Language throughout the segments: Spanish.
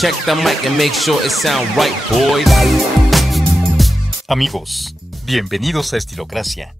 Check the mic and make sure it sound right, boys. Amigos, bienvenidos a Estilocracia.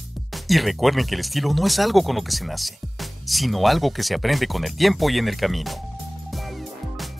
Y recuerden que el estilo no es algo con lo que se nace, sino algo que se aprende con el tiempo y en el camino.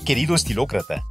Querido estilócrata,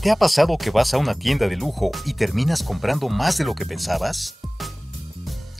¿te ha pasado que vas a una tienda de lujo y terminas comprando más de lo que pensabas?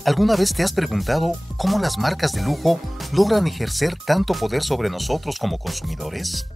¿Alguna vez te has preguntado cómo las marcas de lujo logran ejercer tanto poder sobre nosotros como consumidores?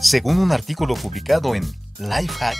Según un artículo publicado en Lifehack,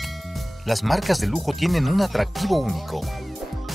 las marcas de lujo tienen un atractivo único.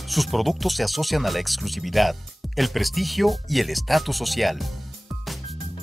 Sus productos se asocian a la exclusividad, el prestigio y el estatus social.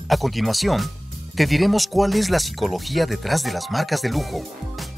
A continuación, te diremos cuál es la psicología detrás de las marcas de lujo,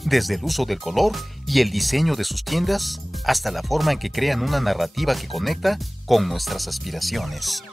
desde el uso del color y el diseño de sus tiendas hasta la forma en que crean una narrativa que conecta con nuestras aspiraciones.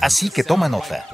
Así que toma nota.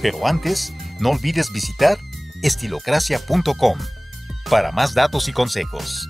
Pero antes, no olvides visitar estilocracia.com para más datos y consejos.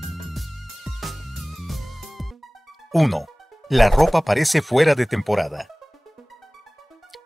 1. La ropa parece fuera de temporada.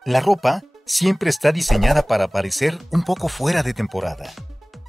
La ropa siempre está diseñada para parecer un poco fuera de temporada,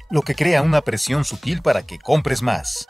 lo que crea una presión sutil para que compres más.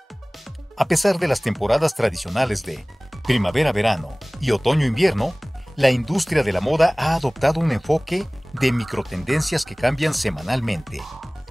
A pesar de las temporadas tradicionales de primavera-verano y otoño-invierno, la industria de la moda ha adoptado un enfoque de microtendencias que cambian semanalmente,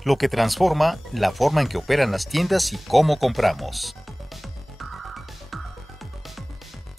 lo que transforma la forma en que operan las tiendas y cómo compramos.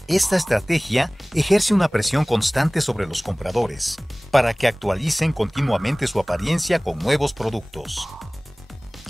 Esta estrategia ejerce una presión constante sobre los compradores para que actualicen continuamente su apariencia con nuevos productos.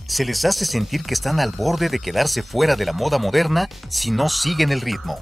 Se les hace sentir que están al borde de quedarse fuera de la moda moderna si no siguen el ritmo.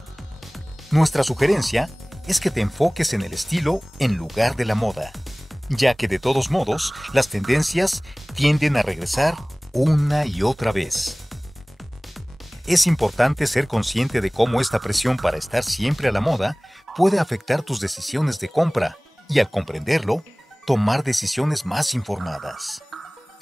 Nuestra sugerencia es que te enfoques en el estilo en lugar de la moda, ya que de todos modos las tendencias tienden a regresar una y otra vez. Es importante ser consciente de cómo esta presión para estar siempre a la moda puede afectar tus decisiones de compra y al comprenderlo, tomar decisiones más informadas.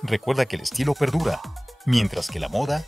Recuerda que el estilo perdura, mientras que la moda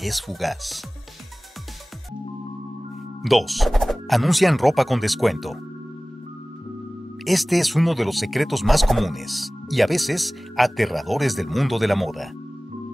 es fugaz. 2. Anuncian ropa con descuento. Este es uno de los secretos más comunes y a veces aterradores del mundo de la moda.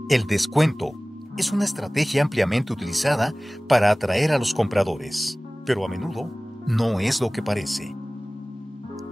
El descuento es una estrategia ampliamente utilizada para atraer a los compradores, pero a menudo no es lo que parece.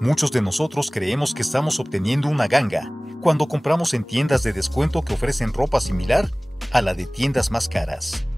Muchos de nosotros creemos que estamos obteniendo una ganga cuando compramos en tiendas de descuento que ofrecen ropa similar a la de tiendas más caras.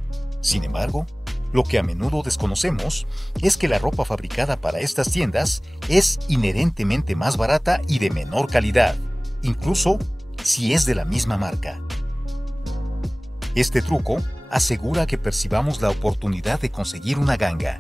Sin embargo, lo que a menudo desconocemos es que la ropa fabricada para estas tiendas es inherentemente más barata y de menor calidad, incluso si es de la misma marca. Este truco asegura que percibamos la oportunidad de conseguir una ganga,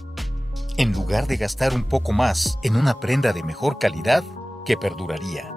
en lugar de gastar un poco más en una prenda de mejor calidad que perduraría.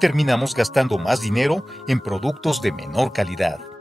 Terminamos gastando más dinero en productos de menor calidad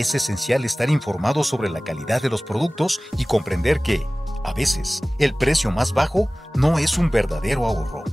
es esencial estar informado sobre la calidad de los productos y comprender que, a veces, el precio más bajo no es un verdadero ahorro.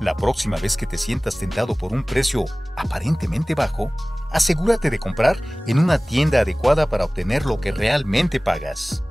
La próxima vez que te sientas tentado por un precio aparentemente bajo, asegúrate de comprar en una tienda adecuada para obtener lo que realmente pagas.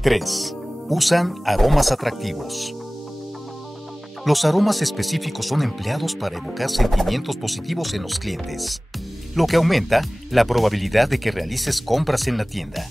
3. Usan aromas atractivos. Los aromas específicos son empleados para evocar sentimientos positivos en los clientes lo que aumenta la probabilidad de que realices compras en la tienda.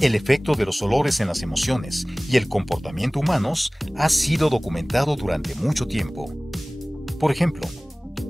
El efecto de los olores en las emociones y el comportamiento humanos ha sido documentado durante mucho tiempo. Por ejemplo,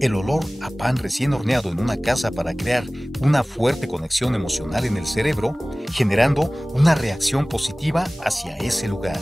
el olor a pan recién horneado en una casa para crear una fuerte conexión emocional en el cerebro, generando una reacción positiva hacia ese lugar.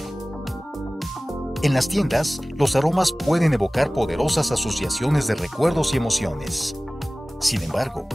En las tiendas, los aromas pueden evocar poderosas asociaciones de recuerdos y emociones. Sin embargo,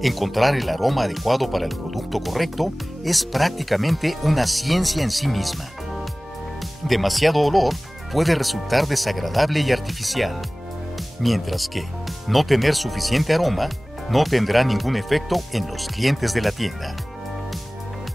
encontrar el aroma adecuado para el producto correcto es prácticamente una ciencia en sí misma. Demasiado olor puede resultar desagradable y artificial, mientras que no tener suficiente aroma no tendrá ningún efecto en los clientes de la tienda.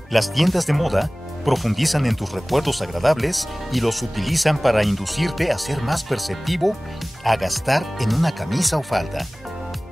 Las tiendas de moda profundizan en tus recuerdos agradables y los utilizan para inducirte a ser más perceptivo a gastar en una camisa o falda.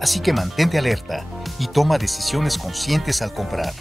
Así que mantente alerta y toma decisiones conscientes al comprar.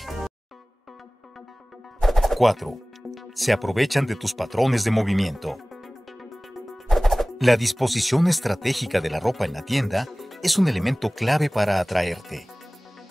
4. Se aprovechan de tus patrones de movimiento. La disposición estratégica de la ropa en la tienda es un elemento clave para atraerte.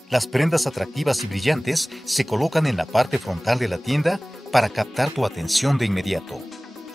Las prendas atractivas y brillantes se colocan en la parte frontal de la tienda para captar tu atención de inmediato,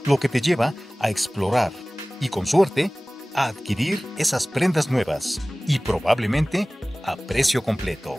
lo que te lleva a explorar y con suerte a adquirir esas prendas nuevas y probablemente a precio completo.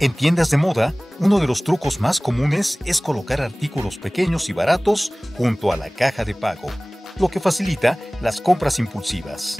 En tiendas de moda, uno de los trucos más comunes es colocar artículos pequeños y baratos junto a la caja de pago, lo que facilita las compras impulsivas.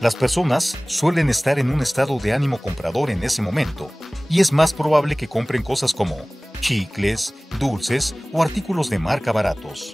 Las personas suelen estar en un estado de ánimo comprador en ese momento, y es más probable que compren cosas como chicles, dulces o artículos de marca baratos.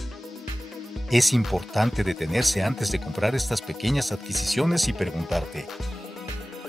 Es importante detenerse antes de comprar estas pequeñas adquisiciones y preguntarte,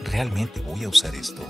¿realmente voy a usar esto?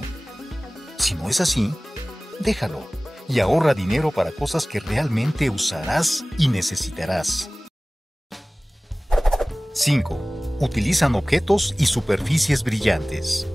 Si no es así, déjalo y ahorra dinero para cosas que realmente usarás y necesitarás. 5. Utilizan objetos y superficies brillantes.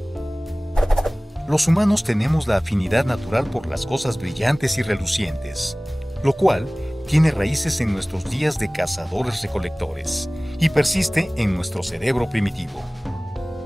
Los humanos tenemos la afinidad natural por las cosas brillantes y relucientes, lo cual tiene raíces en nuestros días de cazadores-recolectores y persiste en nuestro cerebro primitivo.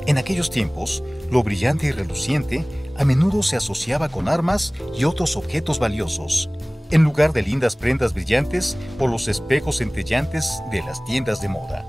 En aquellos tiempos, lo brillante y reluciente a menudo se asociaba con armas y otros objetos valiosos, en lugar de lindas prendas brillantes o los espejos centellantes de las tiendas de moda.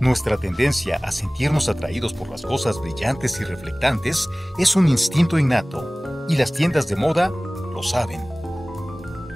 Nuestra tendencia a sentirnos atraídos por las cosas brillantes y reflectantes es un instinto innato, y las tiendas de moda lo saben.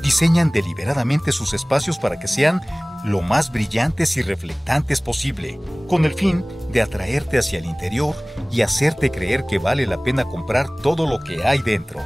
Diseñan deliberadamente sus espacios para que sean lo más brillantes y reflectantes posible, con el fin de atraerte hacia el interior y hacerte creer que vale la pena comprar todo lo que hay dentro.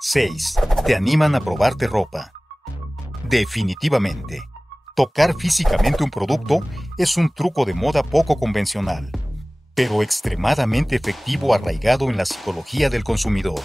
6. Te animan a probarte ropa. Definitivamente, tocar físicamente un producto es un truco de moda poco convencional, pero extremadamente efectivo arraigado en la psicología del consumidor.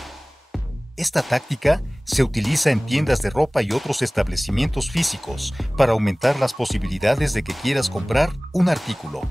Esta táctica se utiliza en tiendas de ropa y otros establecimientos físicos para aumentar las posibilidades de que quieras comprar un artículo.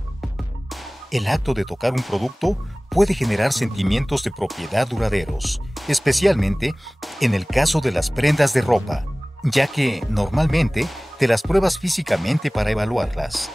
El acto de tocar un producto puede generar sentimientos de propiedad duraderos, especialmente en el caso de las prendas de ropa, ya que normalmente te las pruebas físicamente para evaluarlas.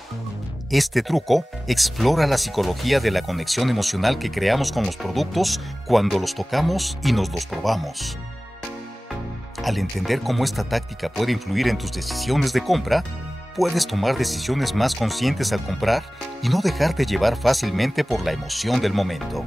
Este truco explora la psicología de la conexión emocional que creamos con los productos cuando los tocamos y nos los probamos. Al entender cómo esta táctica puede influir en tus decisiones de compra, puedes tomar decisiones más conscientes al comprar y no dejarte llevar fácilmente por la emoción del momento.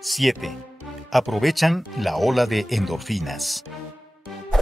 7. Aprovechan la ola de endorfinas.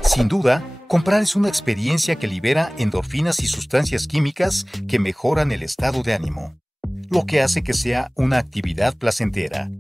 Sin duda, comprar es una experiencia que libera endorfinas y sustancias químicas que mejoran el estado de ánimo, lo que hace que sea una actividad placentera.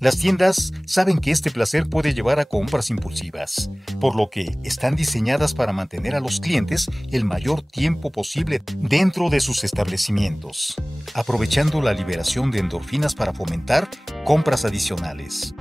Las tiendas saben que este placer puede llevar a compras impulsivas, por lo que están diseñadas para mantener a los clientes el mayor tiempo posible dentro de sus establecimientos, aprovechando la liberación de endorfinas para fomentar compras adicionales.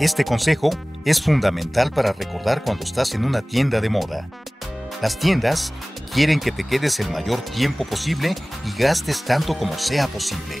Este consejo es fundamental para recordar cuando estás en una tienda de moda. Las tiendas quieren que te quedes el mayor tiempo posible y gastes tanto como sea posible.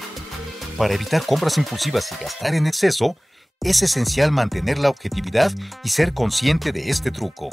Para evitar compras impulsivas y gastar en exceso, es esencial mantener la objetividad y ser consciente de este truco.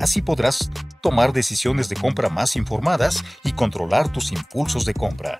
Así podrás tomar decisiones de compra más informadas y controlar tus impulsos de compra.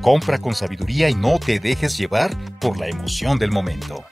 Compra con sabiduría y no te dejes llevar por la emoción del momento.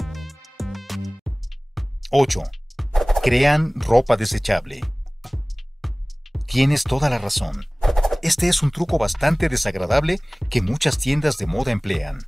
8. Crean ropa desechable. Tienes toda la razón. Este es un truco bastante desagradable que muchas tiendas de moda emplean.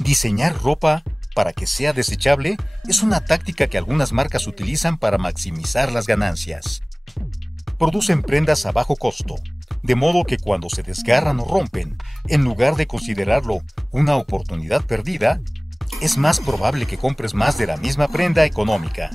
Diseñar ropa para que sea desechable es una táctica que algunas marcas utilizan para maximizar las ganancias. Producen prendas a bajo costo, de modo que cuando se desgarran o rompen, en lugar de considerarlo una oportunidad perdida, es más probable que compres más de la misma prenda económica.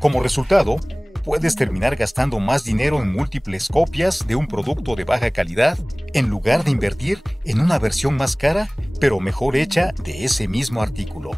Como resultado, puedes terminar gastando más dinero en múltiples copias de un producto de baja calidad en lugar de invertir en una versión más cara pero mejor hecha de ese mismo artículo.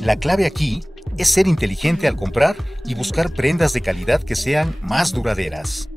La clave aquí es ser inteligente al comprar y buscar prendas de calidad que sean más duraderas.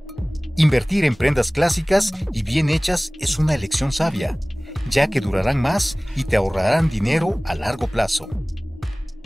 Invertir en prendas clásicas y bien hechas es una elección sabia, ya que durarán más y te ahorrarán dinero a largo plazo.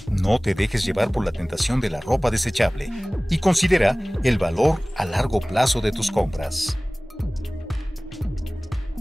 No te dejes llevar por la tentación de la ropa desechable y considera el valor a largo plazo de tus compras.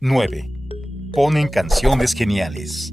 9. Ponen canciones geniales.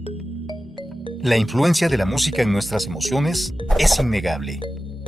La influencia de la música en nuestras emociones es innegable,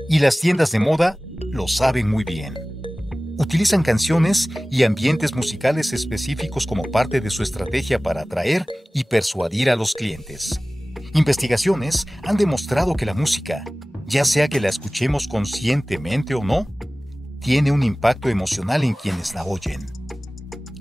y las tiendas de moda lo saben muy bien. Utilizan canciones y ambientes musicales específicos como parte de su estrategia para atraer y persuadir a los clientes. Investigaciones han demostrado que la música, ya sea que la escuchemos conscientemente o no, tiene un impacto emocional en quienes la oyen.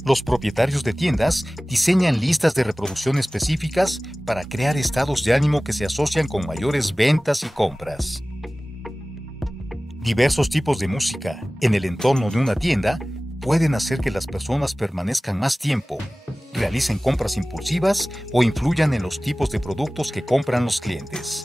Los propietarios de tiendas diseñan listas de reproducción específicas para crear estados de ánimo que se asocian con mayores ventas y compras. Diversos tipos de música en el entorno de una tienda pueden hacer que las personas permanezcan más tiempo realicen compras impulsivas o influyan en los tipos de productos que compran los clientes.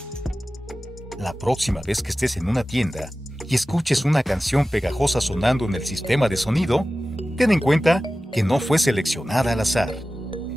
La próxima vez que estés en una tienda y escuches una canción pegajosa sonando en el sistema de sonido, ten en cuenta que no fue seleccionada al azar.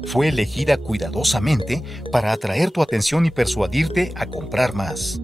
Fue elegida cuidadosamente para atraer tu atención y persuadirte a comprar más.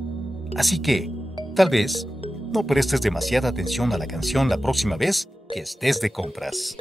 Así que, tal vez, no prestes demasiada atención a la canción la próxima vez que estés de compras.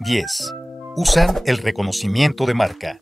10. Usan el reconocimiento de marca.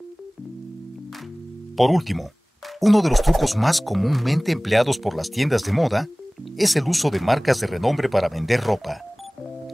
Por último, uno de los trucos más comúnmente empleados por las tiendas de moda es el uso de marcas de renombre para vender ropa,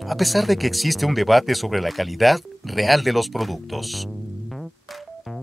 a pesar de que existe un debate sobre la calidad real de los productos.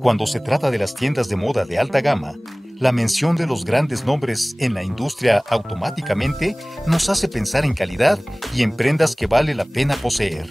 Cuando se trata de las tiendas de moda de alta gama, la mención de los grandes nombres en la industria automáticamente nos hace pensar en calidad y en prendas que vale la pena poseer.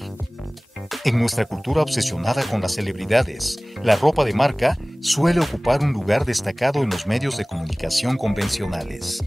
En nuestra cultura obsesionada con las celebridades, la ropa de marca suele ocupar un lugar destacado en los medios de comunicación convencionales.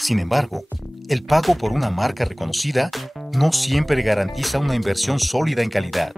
Sin embargo, el pago por una marca reconocida no siempre garantiza una inversión sólida en calidad.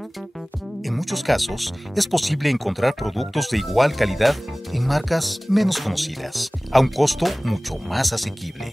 Muchos casos, es posible encontrar productos de igual calidad en marcas menos conocidas, a un costo mucho más asequible.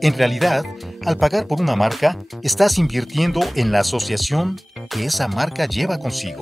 En realidad, al pagar por una marca, estás invirtiendo en la asociación que esa marca lleva consigo.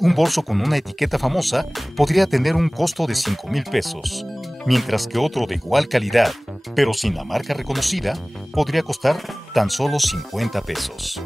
Un bolso con una etiqueta famosa podría tener un costo de 5 mil pesos, mientras que otro de igual calidad, pero sin la marca reconocida, podría costar tan solo 50 pesos.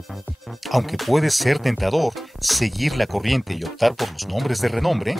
Aunque puede ser tentador seguir la corriente y optar por los nombres de renombre,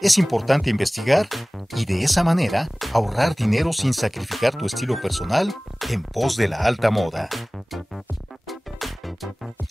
es importante investigar y de esa manera ahorrar dinero sin sacrificar tu estilo personal en pos de la alta moda.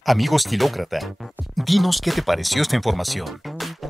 Amigo estilócrata, dinos qué te pareció esta información.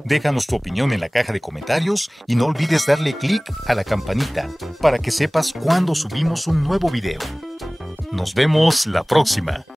Déjanos tu opinión en la caja de comentarios y no olvides darle clic a la campanita para que sepas cuando subimos un nuevo video. Nos vemos la próxima.